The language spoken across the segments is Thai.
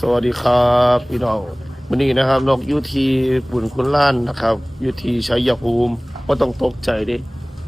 สวัสดีครับพี่น้องวันนี้นะครับนกยุทีบุญคุณล้านนะครับยุทีชัยภูมิก็ต้องตกใจดิ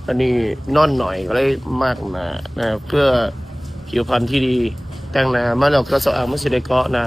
อันนี้นอนหน่อยก็เลยมากหนานะเพื่อผิวพรรณที่ดีแต่งหน้ามาแล้วก็สะอาดม่ใช่ได้เกาะนา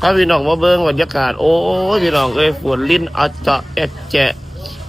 ถ้าพี่น้องมาเบิ้งบรรยากาศ โอ้ยพี่น้องเอ้ยฝนลิ้นอาจจะแอะแจะ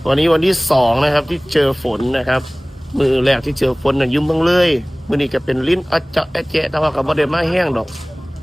วันนี้วันที่สองนะครับ ที่เจอฝนนะครับ มือแรกที่เจอฝนน่ะยุ่มเบังเลยมือนี้ก็เป็นลิ้นอาจจะแอะแจะแต่ว่าก็บ่ได้มาแห้งดอก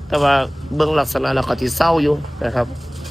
แต่ว่าเบื้องลักษณะเราก็ที่เศร้าอยู่นะครับ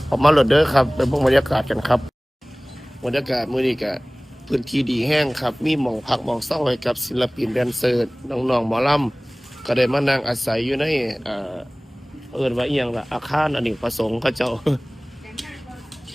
ออกมาโหลดเด้อครับไปเบื้องบรรยากาศกันครับบรรยากาศมื้อนี้ก็พื้นที่ดีแห้งครับ มีหมองพักหมองเศร้าให้กับศิลปินแดนเซอร์น้องๆหมอลำก็ได้มานั่งอาศัยอยู่ในเอ่อเอิ้นว่าอีหยังล่ะอาคารอเนกประสงค์เขาเจ้า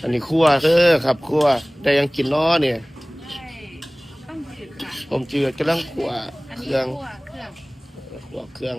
อันนี้ครัวเด้อครับครัวได้ยังกินน้อเนี่ยต้องจืดค่ะผมเจือกํลังขัวอันเคนี้รื่องคั่วเครื่องขัวเครื่อง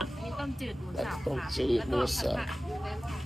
อันนี้ต้มจืดหมูสับต้มค่ะจืดหมูสับแล้วก็ผัด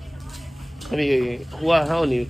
อันนี้ครัวเฮานี่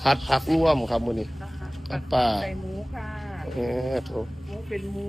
ผัดผักร่วมครับมื้อนี้ ผัดป้าใส่หมูค่ะ เออโถหมูเป็นหมู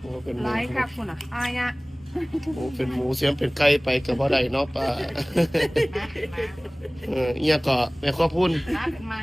หมูเป็นหมูไร้ครับคุณอะอ้ายเนี่ยหมูเป็นหมูเสียงเป็นไก่ไปก็บ่ได้เนาะป้าเออเอียก็แม่ขอพูนม้าเป็นม้า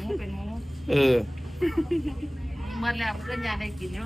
หมูเป็นหมู เออ เมื่อแล้วเพื่อนยาได้กินอยู่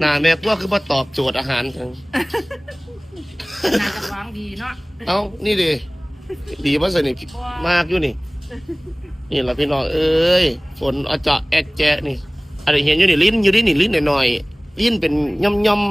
หน้าแม่กลัวคือบ่ตอบโจทย์อาหารจังน่าจะวางดีเนาะเอ้านี่ดิดีบ่สนิทมากอยู่นี่ นี่ล่ะพี่น้องเอ้ยฝนอาจจะแอกแจะนี่อันนี้เห็นอยู่นี่ลิ้นอยู่นี่นี่ลิ้นหน่อยๆลิ้นเป็นย่อม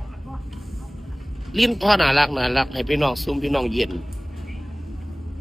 ๆลิ้นพ่อน่ารักน่ารักให้พี่น้องซุ่มพี่น้องเย็น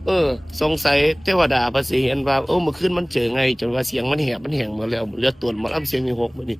เออ สงสัยเทวดาภาษีเห็นว่าโอ้เมื่อคืนมันเจอไงจนว่าเสียงมันแหบมันแหงหมดแล้วเหลือตัวหมาลำเสียงมีหกมื้อนี้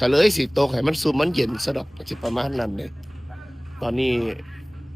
ก็เลยสิตกให้มันซุ่มมันเย็นซะดอกสิประมาณนั้นเลยตอนนี้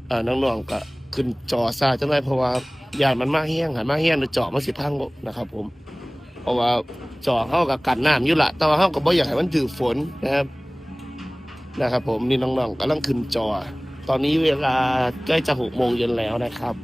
อ่อน้องๆก็ขึ้นจอซาจังไดเพราะว่าญาติมันมาแห้งหันมาแห้งแล้วเจาะมันสิพังนะครับ ผม เพราะว่าจาะเฮากับกันน้ำอยู่ละแต่ว่าเฮาก็บ่อยากให้มันถือฝนนะครับ นะครับ ผมนี่น้องๆกำลังขึ้นจอ ตอนนี้เวลาใกล้จะหกโมงเย็นแล้วนะครับ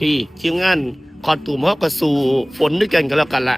พี่ทีมงานคอนตุ่มเขาก็สู่ฝนด้วยกันก็แล้วกันละ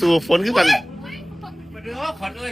สู่ฝนคือกันมาเด้อขอเลย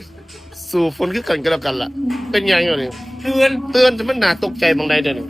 สู่ฝนคือกันก็แล้วกันละเป็นยังไงเนี่ยเตือนเตือนจะมันหนาตกใจบางใดเดี๋ยวนี้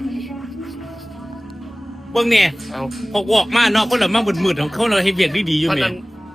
เบิ่งเนี่ยเอาพกวอกมาเนาะคนละมามืดๆของเขาเราให้เวียกดีๆอยู่เพราะแม่นั้น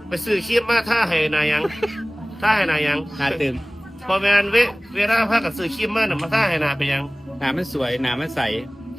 ไปซื้อครีมมาท่าให้นายยังท่าให้นายยังหน้าตึงพอแมนเวเวลาพากับซื้อครีมมาน่ะมาท่าให้นาไปยังหน้ามันสวยหน้ามันใส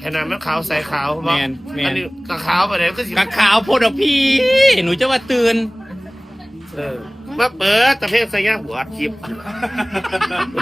ให้นามันขาวใสขาวแม่นแม่นอันนี้ก็ขาวไปเลยก็สิกะขาวโพดอกพี่ หนูจะว่าเตือนเออมาเปิดตะเพงใส่ย่างหัวอัดคลิป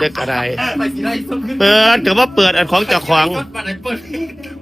เด็กอะไรไปสิได้สุดขึ้นเปิดกับว่าเปิดอันของเจ้าของบัดไหนเปิด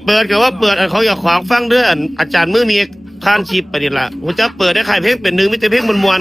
เปิดกับว่าเปิดอันของเจ้าของฟังเด้ออันอาจารย์มือมีผ่านคลิปไปนี่ละผมจะเปิดได้ขายเพลงเป็นหนึ่งมิแต่เพลงมวลมวล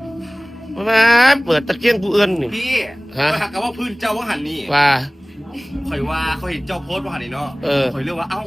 ๆมาเปิดตะเกียงผู้อื่นนี่พี่ฮะ ว่าหากว่าพื้นเจ้าว่าหันนี่ว่า ข่อยว่าเขาเห็นเจ้าโพสต์ว่าหันนี่เนาะเออ ข่อยเรียกว่าเอ้า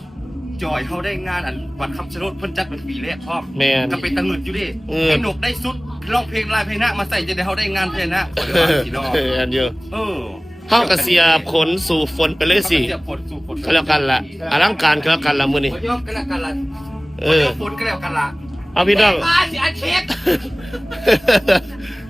จอยเขาได้งานอันวัดคำชะโนดเพิ่นจัดเป็นปีแรกพร้อมแมนก็เป็นตังเงินอยู่ดิเออ ไอ้หนกได้สุดร้องเพลงลายเพลงหน้ามาใส่จะได้เขาได้งานเพลงหน้าข่อยเรียกว่าสีดอกเอออันเดียวเออเข้ากับเสียผลสู่ฝนไปเลยสิเสียบผลสู่ผลก็แล้วกันละอลังการก็แล้วกันละมือนี่ข่อยยอมก็แล้วกันละเออ ข่ยยมผลก็แล้วกันละ เอาพี่น้อง มาสิอันเค้ก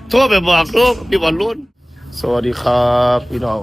โทั่วไปบอกลูกพี่บอลรุ่น สวัสดีครับ พี่น้อง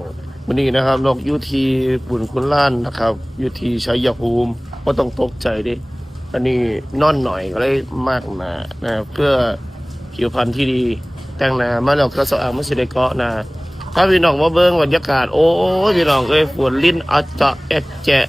วันนี้นะครับนกยุทีบุญคุณล้านนะครับยุทีชัยภูมิก็ต้องตกใจดิอันนี้นอนหน่อยก็เลยมากหนานะเพื่อผิวพรรณที่ดีแต่งหนามาแล้วก็สะอาดม่ใช่ได้เกาะหนาถ้าพี่น้องมาเบิ้งบรรยากาศ โอ้ยพี่น้องเอ้ยฝนลิ้นอาจจะแอกแจะ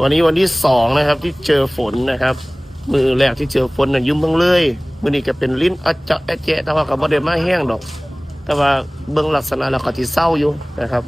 วันนี้วันที่สองนะครับที่เจอฝนนะครับ มือแรกที่เจอฝนน่ะยุ่มเบังเลยมือนี้ก็เป็นลิ้นอาจจะแอะแจะแต่ว่าก็บ่ได้มาแห้งดอก แต่ว่าเบื้งลักษณะเราก็ที่เศร้าอยู่นะครับ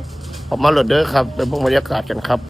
ออกมาโหลดเด้อครับไปเบิ่งบรรยากาศกันครับ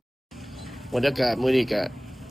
บรรยากาศมื้อนี้ก็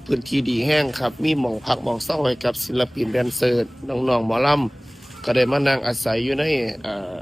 พื้นที่ดีแห้งครับ มีหมองพักหมองเศร้าให้กับศิลปินแดนเซอร์น้องๆหมอลำก็ได้มานั่งอาศัยอยู่ในเอ่อ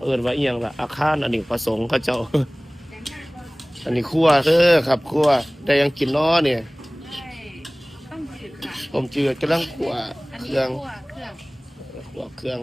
เอิ้นว่าอีหยังล่ะอาคารอเนกประสงค์เขาเจ้า อันนี้ครัวเด้อครับครัวได้ยังกินน้อเนี่ยต้องจืดค่ะผมเจือกำลังขัวอันเคนี้รื่องคั่วเครื่องขัวเครื่อง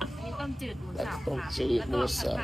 อันนี้ต้มจืดหมูสับต้มค่ะจืดหมูสับ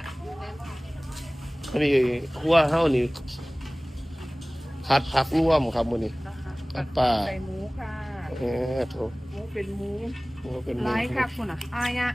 แล้วก็ผัดอันนี้ครัวเฮานี่ผัดผักร่วมครับมื้อนี้ผัดป้า ใส่หมูค่ะเออโถหมูเป็นหมูหมูเป็นหมูไร้ครับคุณอะอ้ายเนี่ย